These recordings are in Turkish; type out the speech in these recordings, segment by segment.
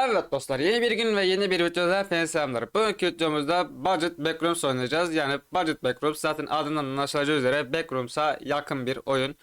Evet dostlar yeni bir gün ve yeni bir videoda hepinize selamlar. Bugünkü videomuzda Budget Backrooms oynayacağız. Yani Budget Backrooms zaten adından anlaşılacağı üzere Backrooms'a yakın bir oyun.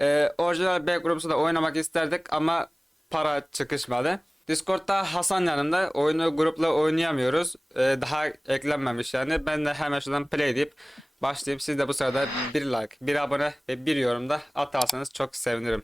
Ee, orijinal Backrooms'u da oynamak isterdik ama para çıkışmadı. Discord'da Hasan yanında oyunu grupla oynayamıyoruz. Ee, daha eklenmemiş yani. Ben de hemen şuradan play deyip başlayayım. Siz de bu sırada bir like, bir abone ve bir yorum da atarsanız çok sevinirim.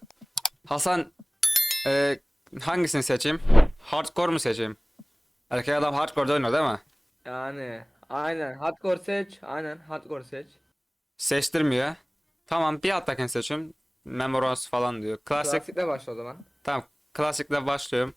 Hasan ee, hangisini seçeyim? Hardcore mu seçeyim? Erkek adam hardcore'da oynuyor değil mi? Yani aynen hardcore seç. Aynen hardcore seç. Seçtirmiyor. Tamam bir alttakini seçeyim. Memoros falan diyor. Klasik. Klasikle başla o zaman. Tamam. Klasikle başlıyorum.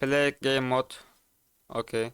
Play game mode. Okey.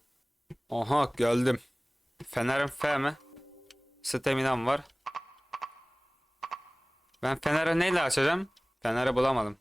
Oha geldim. Fener'im F mi? Stamina'm var. Ben Fener'i neyle açacağım? Fener'i bulamadım.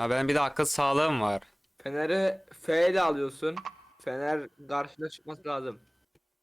Ha benim bir de akıl sağlığım var. Fener'i F ile alıyorsun. Fener karşına çıkması lazım.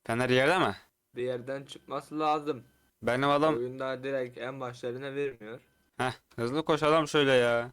Fener yerde mi? Bir yerden çıkması lazım. Benim adam Oyunda direkt en başlarına vermiyor. Heh, hızlı koşalım şöyle ya.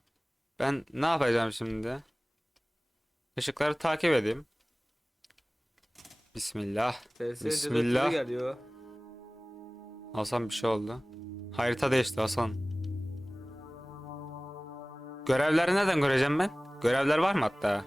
Ben ne yapacağım şimdi? Işıkları takip edeyim. Bismillah. Sesini Bismillah. geliyor. Hasan bir şey oldu. Harita değişti Hasan. Görevleri nereden göreceğim ben? Görevler var mı hatta?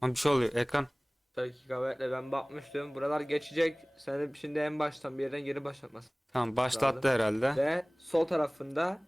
Ha bir şey oluyor ekran. Dakika bekle ben bakmıştım. Buralar geçecek. Sen şimdi en baştan bir yerden geri başlatmasın. Tamam başlattı herhalde. Ve sol tarafında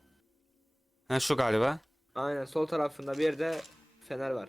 Ha şu galiba. aynen sol tarafında bir yerde fener var.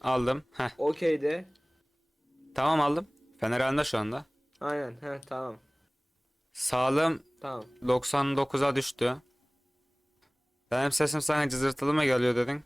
Aldım. Heh. Okeydi. Tamam aldım. Fener halinde şu anda. Aynen. He tamam. Sağlığım Tamam. 99'a düştü. Benim sesim sana cızırtılı mı geliyor dedin?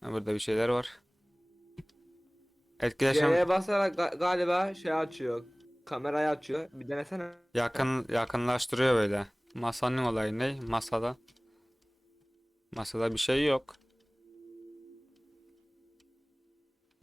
Ha, burada bir şeyler var. Etkileşim C'ye basarak ga- galiba şey açıyor. Kamerayı açıyor. Bir denesene. yakın yakınlaştırıyor böyle. Masanın olayı ne? Masada. Masada bir şey yok.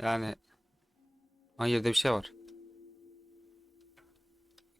Yani Hayır bir şey var.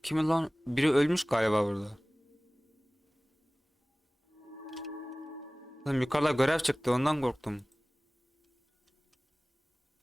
Kim lan? Biri ölmüş galiba burada. Lan yukarıda görev çıktı ondan korktum.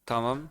Tamam.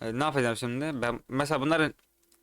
E, ne yapacağım şimdi? Ben mesela bunları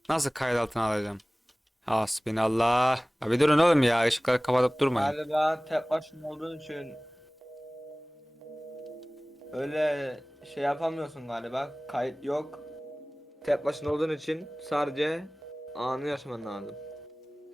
nasıl kayıt altına alacağım? Hasbinallah. Abi durun oğlum ya ışıkları kapatıp durmayın. Galiba tek başına olduğun için öyle şey yapamıyorsun galiba. Kayıt yok. Tek başına olduğun için sadece anı yaşaman lazım.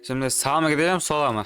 Şimdi sağa mı gideceğim sola mı?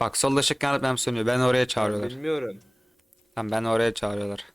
Bak solda ışık yanıp hem sönüyor. Beni oraya çağırıyorlar. Bilmiyorum. Tamam beni oraya çağırıyorlar.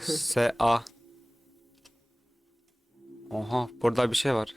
S A. Oha burada bir şey var.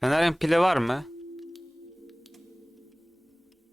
Fener'in pili var mı?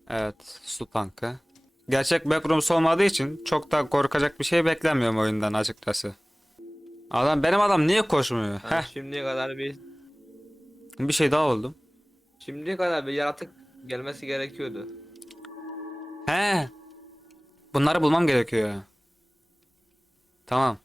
Evet su tankı. Gerçek backrooms olmadığı için çok da korkacak bir şey beklemiyorum oyundan açıkçası. Adam benim adam niye koşmuyor? Yani Heh şimdiye kadar bir bir şey daha oldu. şimdiye kadar bir yaratık gelmesi gerekiyordu. He. Bunları bulmam gerekiyor. Tamam.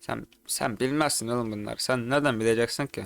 Sen sen bilmezsin oğlum bunları. Sen nereden bileceksin ki?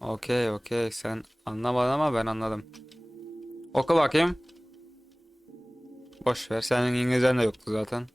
Okey okey sen anlamadın ama ben anladım. Oku bakayım. Boş ver senin İngilizcen de yoktu zaten.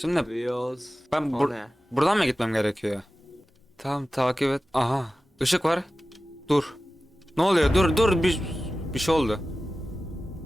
Şimdi Wheels. ben O bur- ne? buradan mı gitmem gerekiyor? Tamam takip et. Aha ışık var. Dur. Ne oluyor? Dur dur bir bir şey oldu.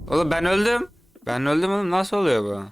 Oğlum ben öldüm. Ben öldüm oğlum nasıl oluyor bu?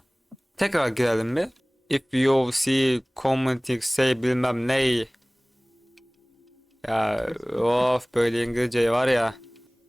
Tekrar girelim bir. If you see commenting say bilmem ne. Ya of böyle İngilizce var ya.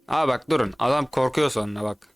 Aa bak durun adam korkuyor sonra bak.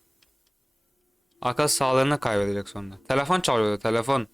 Akıl sağlığını kaybedecek sonra. Telefon çalıyordu telefon.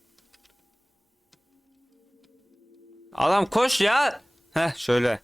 Adam koş ya. Heh şöyle.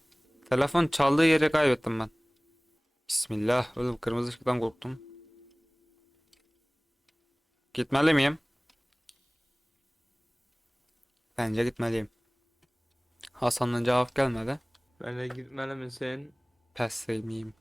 Telefon çaldığı yeri kaybettim ben. Bismillah. Oğlum kırmızı ışıktan korktum. Gitmeli miyim? Bence gitmeliyim. Hasan'ın cevap gelmedi. Ben de gitmeli misin? Pes miyim?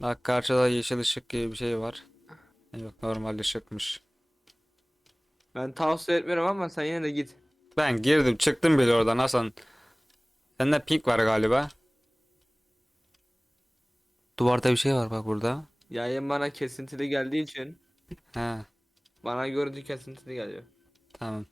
Bak karşıda yeşil ışık gibi bir şey var. Yok normal ışıkmış. Ben tavsiye etmiyorum ama sen yine de git. Ben girdim çıktım bile oradan Hasan. Bende pink var galiba. Duvarda bir şey var bak burada. Yayın bana kesintili geldiği için He bana görüntü kesintili geliyor. tamam.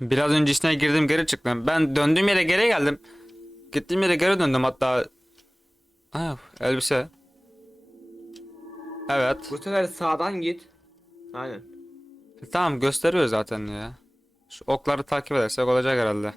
Biraz önce içine girdim geri çıktım. Ben döndüğüm yere geri geldim. Gittiğim yere geri döndüm hatta. Ha, elbise. Evet. Bu sefer sağdan git. Aynen. Tamam gösteriyor zaten ya. Şu okları takip edersek olacak herhalde.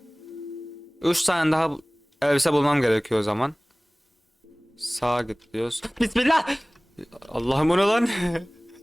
3 tane daha elbise bulmam gerekiyor o zaman. Sağa git diyoruz. Bismillah. Allah'ım o ne lan?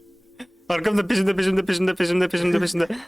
Arkamda peşinde peşinde peşinde peşinde peşinde peşinde.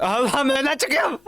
Allah'ım öyle çıkıyorum.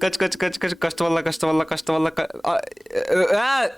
Kaç kaç kaç kaç kaçtı vallahi kaçtı vallahi kaçtı vallahi ka- e- e-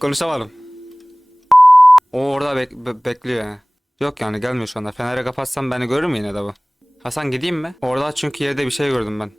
Konuşamadım. O orada bek- be- bekliyor. Yok yani gelmiyor şu anda. Feneri kapatsam beni görür mü yine de bu? Hasan gideyim mi? Orada çünkü yerde bir şey gördüm ben.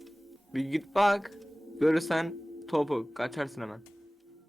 Bir git bak. Görürsen topu kaçarsın hemen.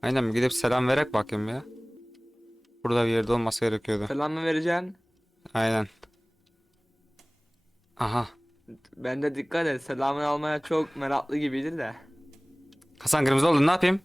Aynen mi? Gidip selam vererek bakayım ya. Burada bir yerde olması gerekiyordu. Selam mı vereceksin? Aynen. Aha. Ben de dikkat et. Selamını almaya çok meraklı gibidir de. Hasan kırmızı oldu ne yapayım?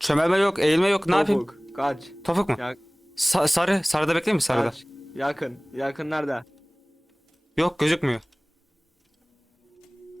Çömelme yok, eğilme yok ne yapayım? Topuk, Kaç. Topuk mu? Ya, Sa- sarı, sarıda bekleyeyim mi sarıda? kaç. Yakın. Yakın nerede? Yok gözükmüyor.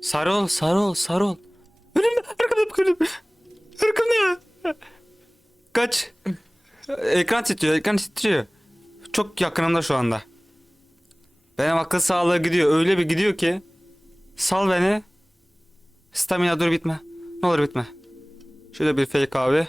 Sarı ol, sarı ol, sarı ol. Önümde, arkamda, arkamda. Arkamda. Kaç. Ekran titriyor, ekran titriyor. Çok yakınımda şu anda. Benim akıl sağlığı gidiyor. Öyle bir gidiyor ki. Sal beni. Stamina dur bitme. Ne olur bitme. Şöyle bir fake abi.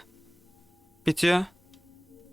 Bitiyor.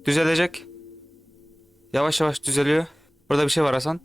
Düzelecek. Yavaş yavaş düzeliyor. Burada bir şey var Hasan.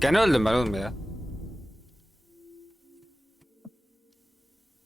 Gene öldüm ben oğlum ya.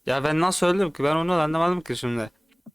Ya ben nasıl öldüm ki? Ben onu anlamadım ki şimdi.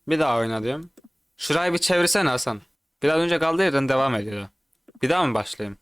Bir daha oyna diyorum. Şurayı bir çevirsene Hasan. Biraz önce kaldığı yerden devam ediyor. Bir daha mı başlayayım?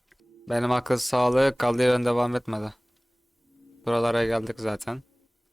Benim akıl sağlığı kaldığı yerden devam etmedi. Buralara geldik zaten.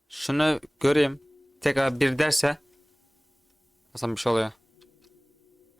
Şunu göreyim. Tekrar bir derse. Hasan bir şey oluyor.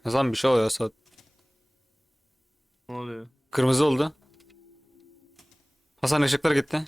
Hasan bir şey oluyor. Hasan. Ne oluyor? Kırmızı oldu. Hasan ışıklar gitti.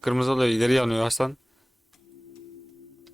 Kırmızı oluyor ileri yanıyor Hasan.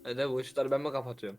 E de bu ışıkları ben mi kapatıyorum?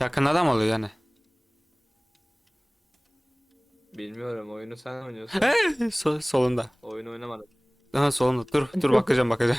Yakınlarda mı oluyor yani? Bilmiyorum oyunu sen oynuyorsun. Sol, solunda. Oyun oynamadım. Aha solunda. Dur dur bakacağım bakacağım.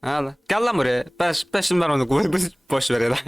Ha lan. Gel lan buraya. Ben, ben şimdi ben onu bo- boş ver ya lan.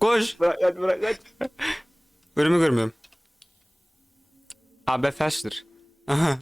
Koş. Bırak kaç bırak kaç. Ölümü görmüyorum. Abi flash'tır. Aha.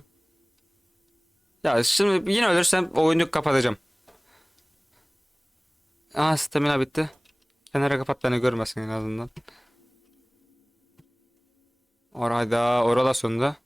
Ya şimdi yine ölürsem oyunu kapatacağım. Aa stamina bitti. Feneri kapat beni görmesin en azından. Orada, orada sonunda.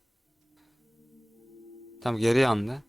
Tam geri yandı.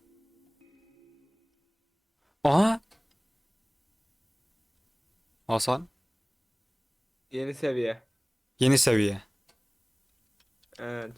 Aha. Hasan. Yeni seviye. Yeni seviye. Evet.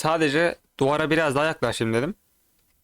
Sadece duvara biraz daha yaklaşayım dedim.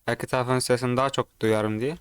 Belki telefonun sesini daha çok duyarım diye.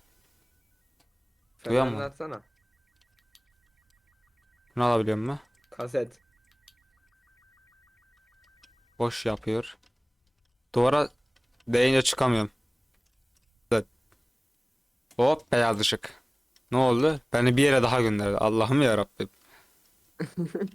Duyuyor Fenerini mu? atsana. Bunu alabiliyor mu? Kaset. Boş yapıyor. Duvara değince çıkamıyorum. Evet. Hop beyaz ışık. Ne oldu? Beni bir yere daha gönderdi. Allah'ım ya Rabbim.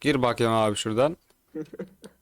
Gir bakayım abi şuradan.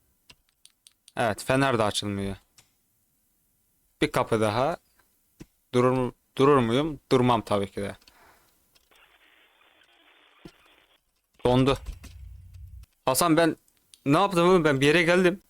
Evet, fener de açılmıyor. Bir kapı daha. Durur durur muyum? Durmam tabii ki de. Dondu. Hasan ben ne yaptım oğlum? Ben bir yere geldim.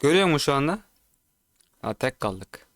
Görüyor musun şu anda? Ha tek kaldık.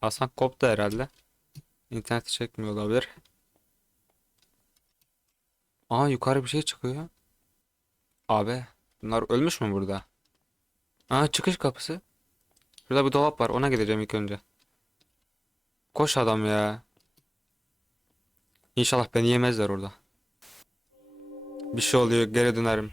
Hasan koptu herhalde. İnterneti çekmiyor olabilir. Aa yukarı bir şey çıkıyor. Abi bunlar ölmüş mü burada? Aa çıkış kapısı. Şurada bir dolap var ona gideceğim ilk önce. Koş adam ya. İnşallah beni yemezler orada. Bir şey oluyor geri dönerim.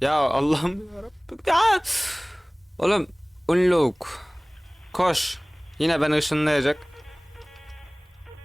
Ya Allah'ım. Ya. Oğlum unlock. Koş. Yine beni ışınlayacak.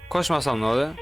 Koşmasam ne oluyor?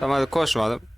Tamam hadi koşmadım.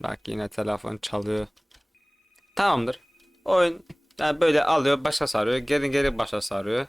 Bak yine telefon çalıyor. Tamamdır. Oyun yani böyle alıyor başa sarıyor. Geri geri başa sarıyor.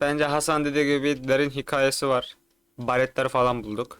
Bence Hasan dediği gibi bir derin hikayesi var. Baretler falan bulduk.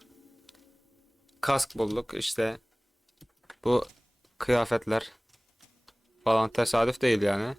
Kask bulduk işte. Bu kıyafetler falan tesadüf değil yani.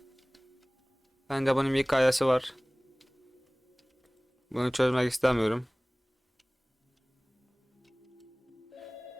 Bence bunun bir hikayesi var. Bunu çözmek istemiyorum.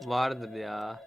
Vardır ya.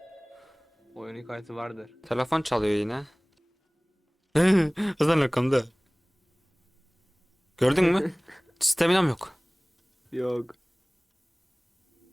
Oyun hikayesi vardır. Telefon çalıyor yine. Hasan arkamda. Gördün mü? Staminam yok. Yok.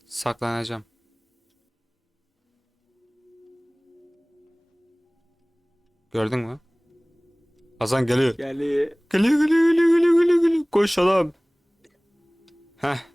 Saklanacağım. Gördün mü? Hasan geliyor. Geliyor. Geliyor geliyor geliyor geliyor geliyor geliyor. Koş adam. Heh.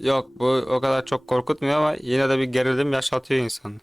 Yok bu o kadar çok korkutmuyor ama yine de bir gerilim yaşatıyor insanı.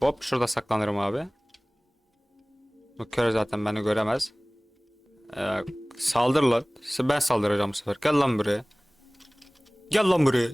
Hop şurada saklanırım abi. Bu kör zaten beni göremez. Ee, saldır lan. Ben saldıracağım bu sefer. Gel lan buraya. Gel lan buraya.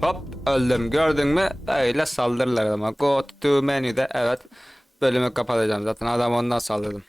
Hop öldüm gördün mü? Öyle saldırırlar ama. Go to menüde evet. Bölümü kapatacağım zaten adam ondan saldırdım.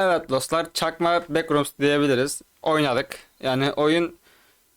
Evet dostlar çakma Backrooms diyebiliriz. Oynadık. Yani oyun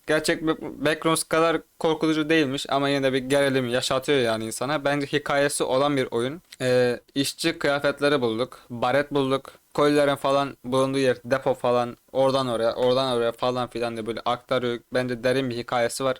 gerçek Back- Backrooms kadar korkutucu değilmiş ama yine de bir gerilim yaşatıyor yani insana. Bence hikayesi olan bir oyun. Ee, işçi kıyafetleri bulduk. Baret bulduk. Kolilerin falan bulunduğu yer depo falan oradan oraya oradan oraya falan filan diye böyle aktarıyor. Bence derin bir hikayesi var.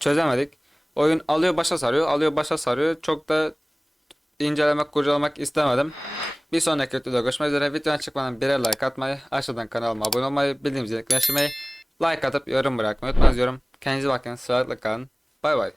Çözemedik. Oyun alıyor başa sarıyor alıyor başa sarıyor. Çok da incelemek kurcalamak istemedim. Bir sonraki videoda görüşmek üzere. Videodan çıkmadan birer like atmayı, aşağıdan kanalıma abone olmayı, bildiğim zilini yaşamayı, like atıp yorum bırakmayı unutmayın diyorum. Kendinize bakın, sağlıklı kalın. Bay bay.